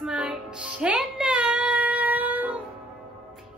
my channel.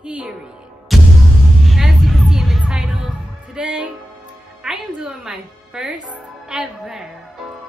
Period. As you can see in the title, today I am doing my first ever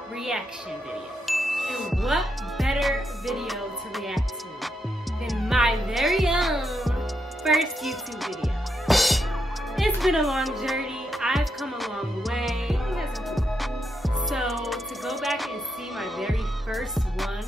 reaction video. And what better video to react to than my very own first YouTube video. It's been a long journey. I've come a long way. So to go back and see my very first one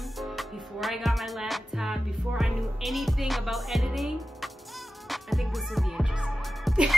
before I got my laptop, before I knew anything about editing, I think this will be interesting.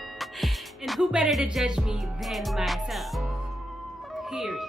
and who better to judge me than myself? Period.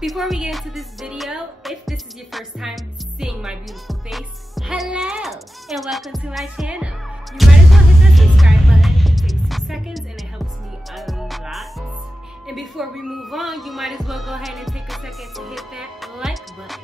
Before we get into this video, if this is your first time seeing my beautiful face, hello and welcome to my channel. You might as well hit that subscribe button. It takes two seconds and it helps me a lot. And before we move on, you might as well go ahead and take a second to hit that like button.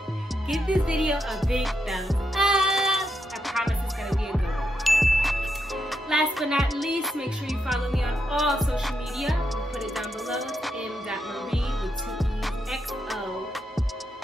Give this video a big thumbs up. I promise it's gonna be a good one. Last but not least, make sure you follow me on all social media. We'll put it down below. M.Marie with two E's XO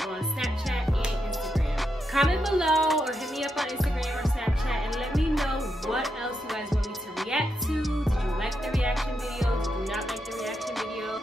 on Snapchat and Instagram. Comment below or hit me up on Instagram or Snapchat and let me know what else you guys want me to react to. Did you like the reaction video? Did you not like the reaction video?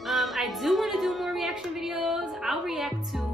Um, I do want to do more reaction videos. I'll react to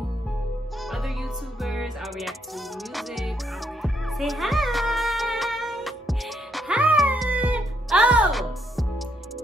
YouTubers. I'll react to music. React. Say hi. Hi. Oh,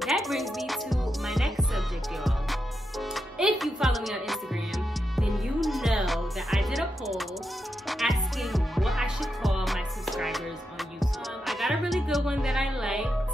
that brings me to my next subject, y'all. If you follow me on Instagram, then you know that I did a poll asking what I should call my subscribers on YouTube. Um, I got a really good one that I liked.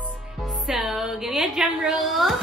So give me a drum roll.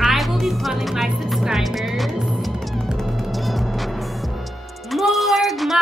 I will be calling my subscribers Morg Mob.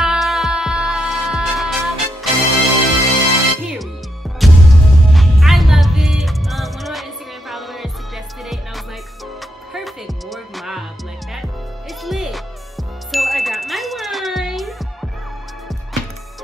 Period. I love it. Um, one of my Instagram followers suggested it, and I was like, perfect, Morg Mob. Like that, it's lit. So I got my wine.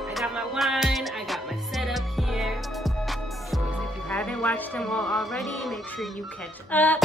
I got my wine. I got my setup here. If you haven't watched them all already, make sure you catch up.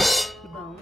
Boom.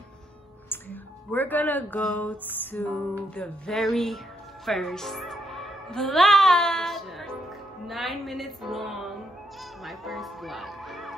We're gonna go to the very first vlog. Nine minutes long, my first vlog.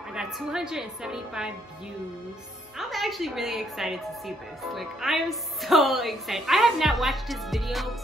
I got 275 views. I'm actually really excited to see this. Like, I am so excited. I have not watched this video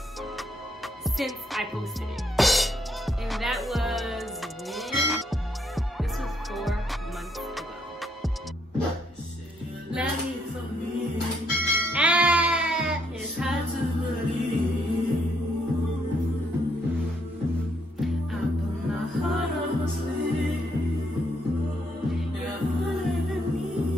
since I posted it. And that was when?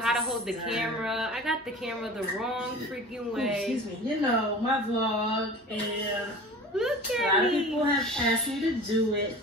Know how to hold the camera. I got the camera the wrong freaking way. Excuse me. You know my vlog, and Look a at lot of people have asked me to do it,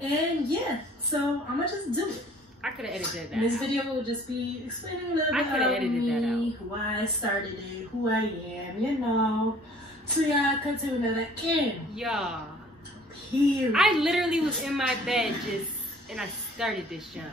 and yeah, so I'm gonna just do it. I could have edited And this that. video will just be explaining a little I bit about that me, why I started it, who I am, you know. So y'all come to another end. Y'all. Period. I literally was in my bed just, and I started this jump.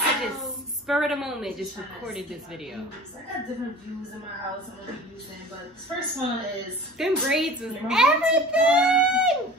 I just, spur of the moment, just recorded this video. So I got different views in my house I'm gonna be using, but the first one is Them braids was My braids everything!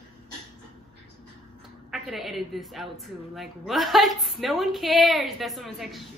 I could have edited this out too. Like, what? No one cares that someone texted you.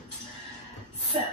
so.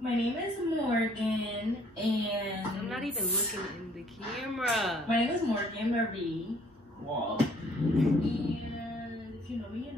My name is Morgan, and I'm not even looking in the camera. My name is Morgan Marie Wall. And if you know me,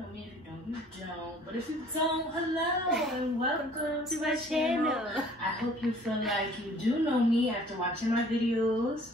don't. But if you don't, hello and welcome To my channel. I hope you feel like you do know me after watching my videos.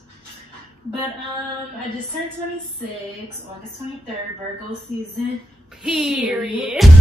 But um, I just turned 26, August 23rd, Virgo season. Period.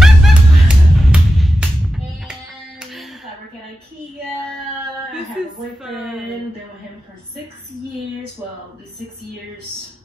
And I work work at IKEA. I This have a is boyfriend. Been with him for six years. Well, it'll be six years.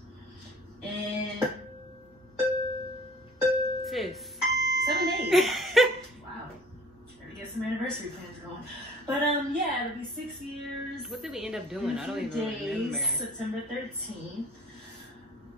And Sis. Seven days. wow. Gotta get some anniversary plans going. But um, yeah, it'll be six years. what did we end up doing? I don't even days, remember. September 13th.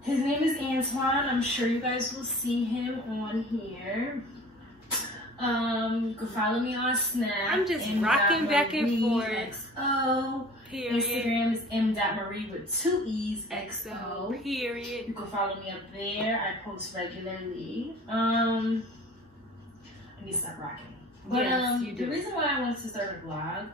His name is Antoine. I'm sure you guys will see him on here. Um, you can follow me on Snap. I'm just M. rocking back and Marie forth. XO. Period. Instagram is m.marie with two e's XO. XO. Period. You can follow me up there. I post regularly. Um, I need to stop rocking. But Yes, um, you the reason why I wanted to start a vlog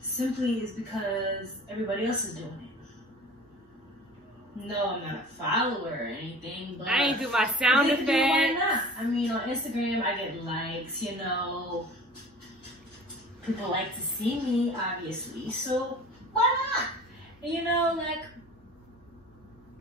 simply is because everybody else is doing it. No, I'm not a follower or anything, but I ain't do my sound They can Why effect. not? I mean, on Instagram, I get likes. You know, people like to see me, obviously. So why not? And you know, like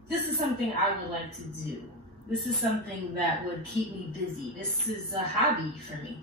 this is something I would like to do. This is something that would keep me busy. This is a hobby for me,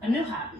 a new hobby.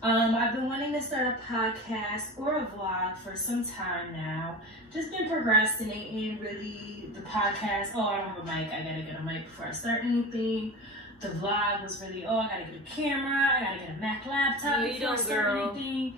Um, I've been wanting to start a podcast or a vlog for some time now. Just been procrastinating really the podcast. Oh, I don't have a mic. I gotta get a mic before I start anything. The vlog was really, oh, I gotta get a camera. I gotta get a Mac laptop No, you before I start girl. anything.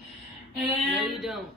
No, And you don't.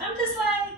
I'm just like,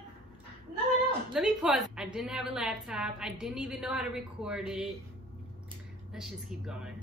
no, I don't. Let me pause. I didn't have a laptop. I didn't even know how to record it. Let's just keep going.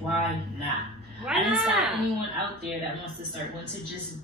Why not? Why not? I inspire not? anyone out there that wants to start one to just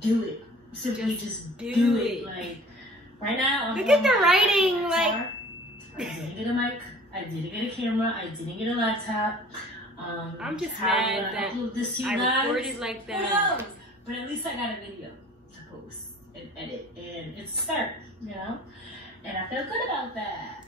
do it. Simply just, do do, it. it. Like right now, I'm Look at the writing, like- I didn't get a mic. I didn't get a camera. I didn't get a laptop. Um, I'm just how mad I'm that this you I guys. recorded like Who that. knows? But at least I got a video to post and edit, and it's a start, you know. And I feel good about that.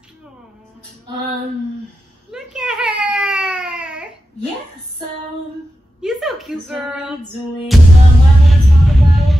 Aw. Um, Look at her. yeah. So You're so cute, girl. Doing. Um, what I want to talk about,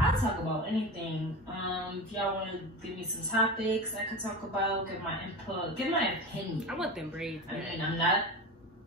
I'll talk about anything. Um, if y'all want to give me some topics, I could talk about, give my input, give my opinion. I want them braids. I mean, I'm not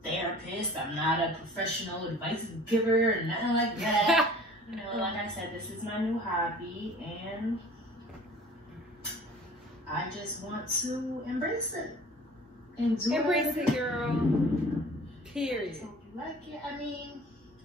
therapist. I'm not a professional advice giver or nothing like that. you know, like I said, this is my new hobby, and I just want to embrace it and do Embrace it, girl. Period. so if you like it, I mean,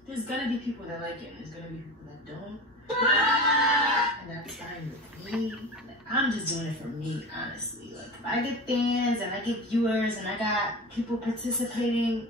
there's gonna be people that like it, and there's gonna be people that don't. Ah! And that's fine with me. Like, I'm just doing it for me, honestly. Like, if I get fans and I get viewers and I got people participating,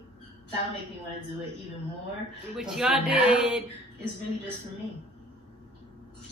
that'll make me want to do it even more. Which y'all for now- did. It's really just for me.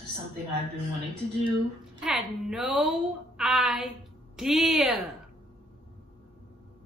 It's something I've been wanting to do. Had no idea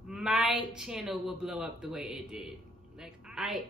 my channel would blow up the way it did. Like I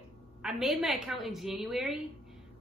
I made my account in January,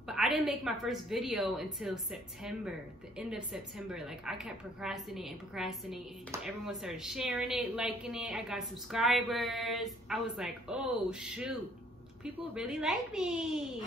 but I didn't make my first video until September, the end of September. Like I kept procrastinating, and procrastinating. Everyone started sharing it, liking it. I got subscribers. I was like, "Oh shoot. People really like me."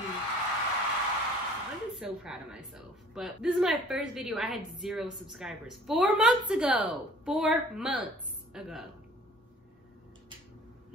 I'm just so proud of myself. But this is my first video. I had zero subscribers four months ago. Four months ago.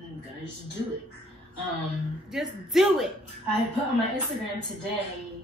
I'm gonna just do it. Um, Just do it. I put on my Instagram today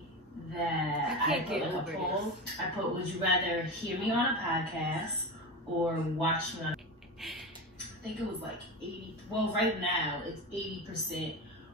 that I can't put get like over a poll. I put, would you rather hear me on a podcast or watch me on? I think it was like eighty. Well, right now it's eighty percent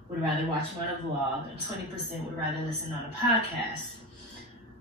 would rather watch me on a vlog, and twenty percent would rather listen on a podcast.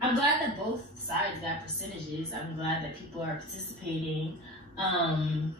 I'm glad that both sides got percentages. I'm glad that people are participating. Um,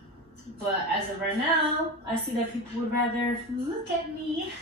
but as of right now, I see that people would rather look at me.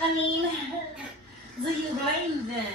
I mean, do you blame them?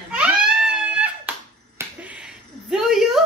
Do you?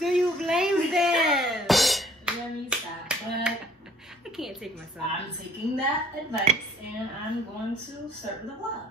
Do you blame them? Let me stop. But I can't take myself. I'm taking that advice and I'm going to start a vlog.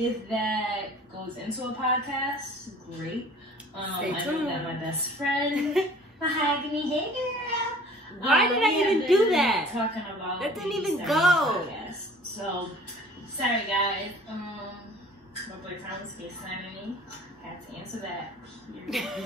If that goes into a podcast, great. Um, Stay I know that my best friend, Mahogany, hey girl. Why Um, did I even do that? Talking about That didn't even go. podcast. So, sorry guys. Um, my boyfriend was FaceTiming me. Had to answer that.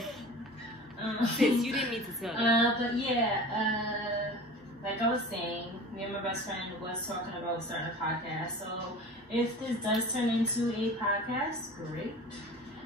um, Sis, you didn't need to tell me. uh, but yeah, uh, like I was saying, me and my best friend was talking about starting a podcast. So if this does turn into a podcast, great.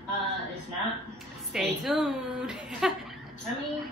Uh, if not, Stay tuned. I mean,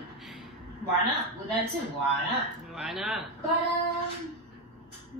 why not? With that too, why not? Why not? But um,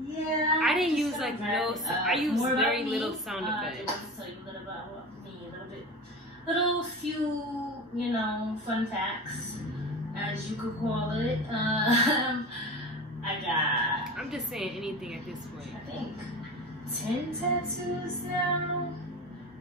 yeah. I didn't use, like, no up. I used very little sound uh, effects. It was just like a little about me, a little bit, little few, you know, fun facts, as you could call it. Um, I got, I'm just saying anything at this point. I think, ten tattoos now.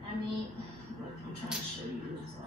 I mean, look, I'm trying to show you this all.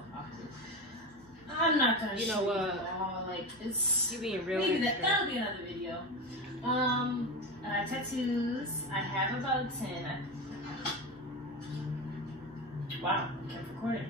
I'm not gonna You show know you what? Like it's You being real Maybe that, that'll be another video. Um, uh, tattoos. I have about 10. I, wow, kept recording.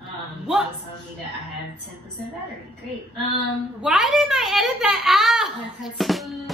Um, What? telling me that I have 10% battery. Great. Um, Why didn't I edit that out? I'm 26.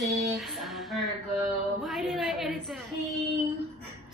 I'm a Virgo. Why didn't I edit that? Pink.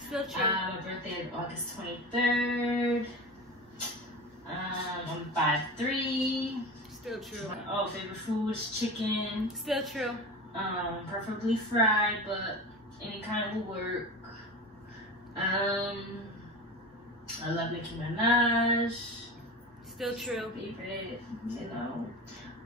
Still true. Um, my birthday is August 23rd. Um, I'm 5'3". Still true. Oh, favorite food is chicken. Still true. Um, preferably fried, but any kind will work. Um, I love Nicki Minaj. Still true. Favorite, you know.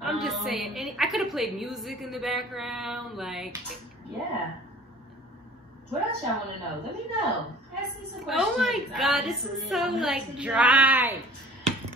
I'm just Um, saying. Any, I could have played music in the background, like. Yeah. What else y'all want to know? Let me know. Ask me some questions. Oh my god, this is so like dry.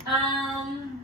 Um.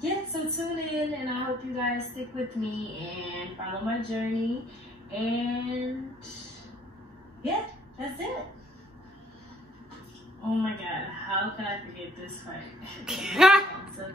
Yeah, so tune in, and I hope you guys stick with me and follow my journey. And yeah, that's it. Oh my god, how could I forget this part?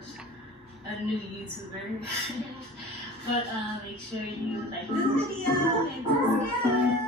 I'm such a new YouTuber. but uh, make sure you like this video and subscribe.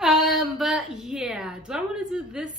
Um, but yeah, do I want to do this?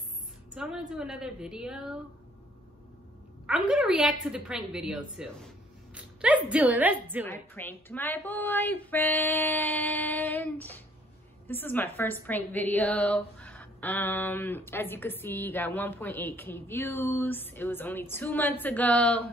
Do I want to do another video? I'm gonna react to the prank video too. Let's do it. Let's do it. I pranked my boyfriend. This is my first prank video. Um, as you can see, you got 1.8k views. It was only two months ago.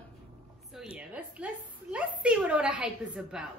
So yeah, let's let's let's see what all the hype is about.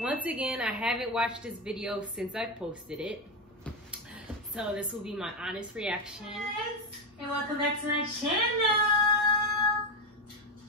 Once again, I haven't watched this video since I posted it. So this will be my honest reaction. guys, and welcome back to my channel.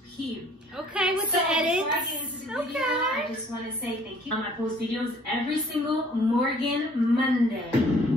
here Okay, with So, the edits. Before I get into the Okay. I just want to say thank you. Um, I post videos every single Morgan Monday.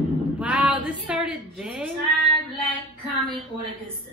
Wow, this started then. Subscribe, like, comment, all that good stuff.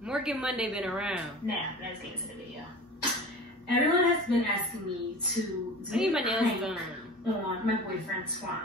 Morgan Monday been around. Now, let's get into the video. Everyone has been asking me to do I need my a nails done. on my boyfriend Twan.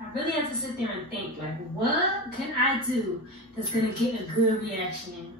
I really have to sit there and think, like, what can I do that's gonna get a good reaction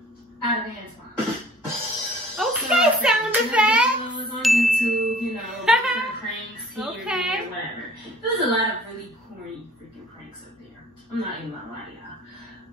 out of Antoine? Okay, So, sound you know, effect. videos on YouTube, you know, pranks here, Okay. there, whatever. There's a lot of really corny freaking pranks up there. I'm not even gonna lie to y'all.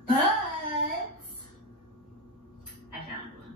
But I found one.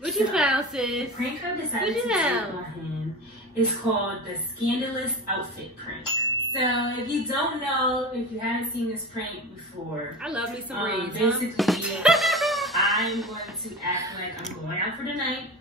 What you So, found, sis? prank I decided What to you know? on him is called the scandalous outfit prank. So if you don't know, if you haven't seen this prank before, I love me some um, braids. basically I'm going to act like I'm going out for the night.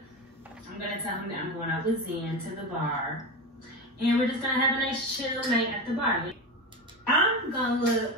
I'm gonna tell him that I'm going out with Zan to the bar. And we're just gonna have a nice chill night at the bar. I'm gonna look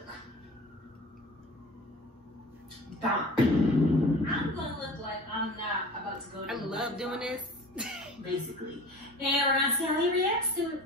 dumb. I'm gonna look like I'm not about to go to I love doing this. Basically. And we're gonna see how he reacts to it.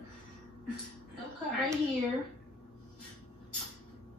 Okay. Right here.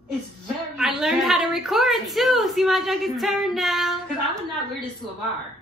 It's very I learned how to record too. See my junk is hmm. turned now. Because I would not wear this to a bar.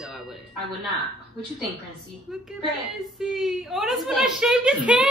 No, I wouldn't. I would not. What you think, Princey? Look at. Missy. Oh, that's when I shaved his hair.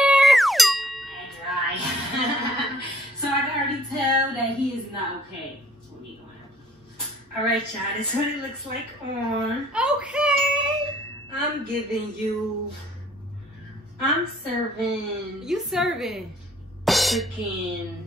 dry. so I can already tell that he is not okay with me out. All right, y'all. That's what it looks like on. Okay. I'm giving you. I'm serving You serving. freaking.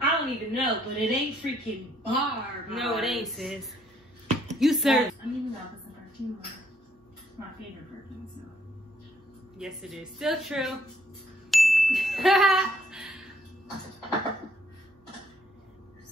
I don't even know, but it ain't freaking bar. No, it ain't, sis. You serve. I'm even put some perfume my favorite perfume. So. Yes, it is. Still true.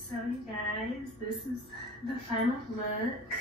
So you guys, this is the final look.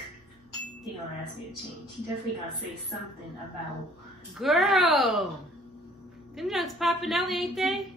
He gonna ask me to change. He definitely gonna say something about Girl, them jugs popping out, ain't they?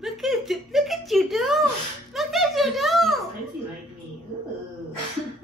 Look at you, look at you, do. Look at you, dude. Frizzy like me. Ooh.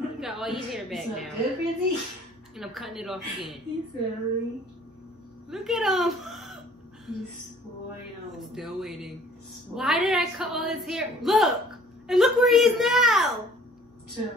You got all your hair back So now, good, Frizzy. and I'm cutting it off again. He's silly. Look at him. He's spoiled. Still waiting. Spoiled. Why did I cut all his hair? Look, and look where he is now. Chilling.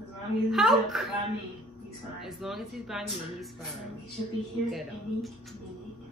As long as he's How by me, he's fine. As long as he's by me, he's fine. he should be here Good. any minute.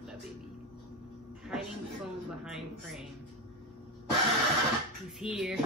Love baby. Hiding phone behind frame. He's here.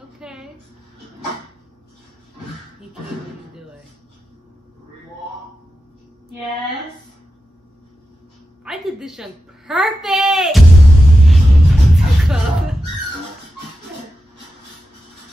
Okay. He came in the door. Yes. I did this young perfect.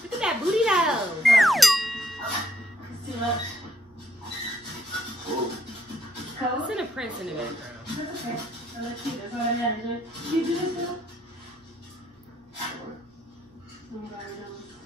Look at that booty though. Too much. In a prince in the background? That's okay. I look cute. That's all I got. Did you do this too? Nobody knows.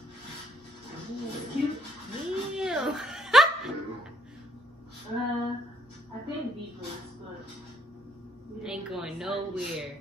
Nowhere.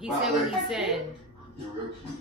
He said what he said. You're real cute.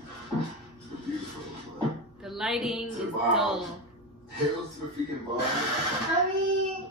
You're beautiful, but The lighting is Wow. dull. hills to the freaking bar. I mean,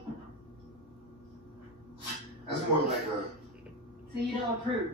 That's more like a so you don't approve,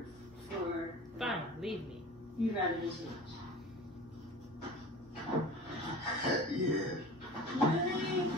or Fine, leave me. you rather just change? yeah. Really?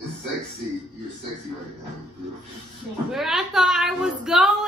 It's sexy. You're sexy right now. Where I thought I was going.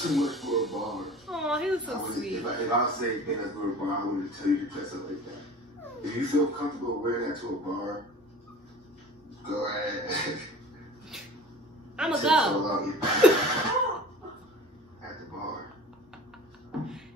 Too much for a bar. oh, he was so would, sweet. if, I, if I say, hey, let's to a bar, I wouldn't tell you to dress up like that. If you feel comfortable wearing that to a bar, go ahead. I'ma Sit so go. At the bar.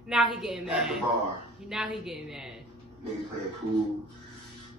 Now he getting mad. At the bar. Now he getting mad. Niggas playing pool.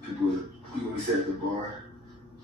People, people we sit at the bar.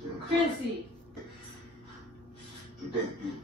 You know, Chrissy. you think you,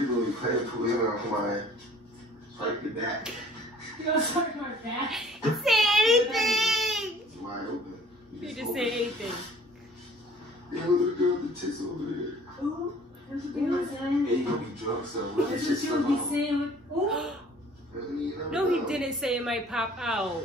people be playing pool, they don't come swipe your back. You don't start my back. Say anything. It's wide open. You just open. say anything. Yeah, look at the girl with the tits over there. Ooh, that's what you were saying. Yeah, you gonna be drunk, so That's what you would be saying. Ooh. No, he didn't say it might pop out.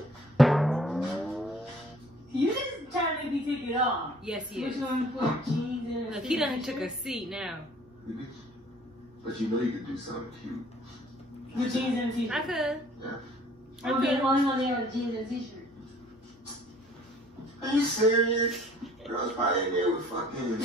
You just trying to be take it off. Yes, he Which is. one put jeans in? Look, he done took a seat now. But you know you could do something cute. With jeans and a t-shirt. I could. Yeah. I Okay, could. only one there with jeans and t-shirt. Are you serious? Girls probably in there with fucking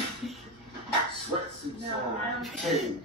sweatsuits No, on. I don't- Change.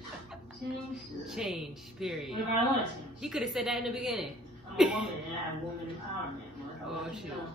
Change. Yeah. Change, What period. if I want to change? He could have said that in the beginning. I'm a woman and I have woman empowerment. What if I Oh, want to shit. know?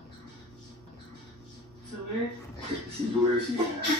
So we're She where she at.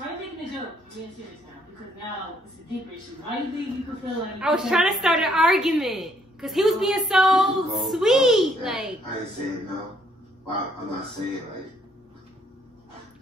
Why are making a joke? I'm being serious now because now it's a deeper issue. Why do you think you could feel like I was trying to start an argument. Because he was being so Oh, sweet. yeah. Like, I ain't saying no. Well, I'm not saying like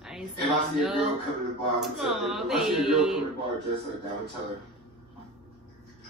I ain't if I see a girl no. come to the bar, I'm telling Aw, her. If I see a girl babe. come to the bar dressed like that, I'm telling her.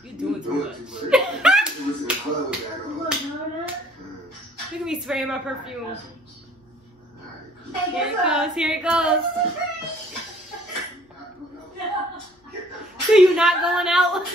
You You doing too much. It was in the club with that on. Look, know that? Look at me spraying my perfume. alright, cool. Here it goes, here it goes. Not going out. Get the So you not going out?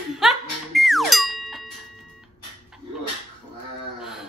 You're a clown.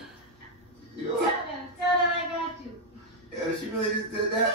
You're Tell them, tell them I got you. Yeah, she really just did that?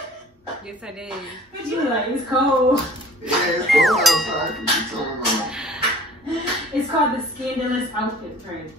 yes, I did. But you were like, it's cold. Yeah, it's cold outside. What you talking about? It's called the scandalous outfit prank.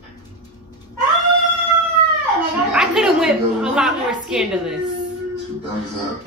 Ah, I could have went a lot more scandalous. Two thumbs up.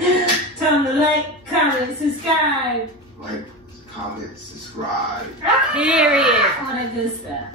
Tell them to like, comment, subscribe. Like, comment, subscribe. Period. All that good stuff.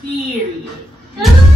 Period.